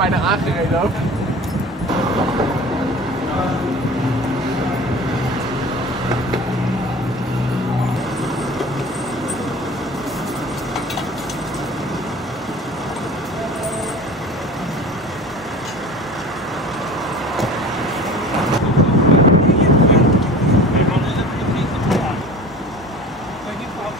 bijna aangereden ook.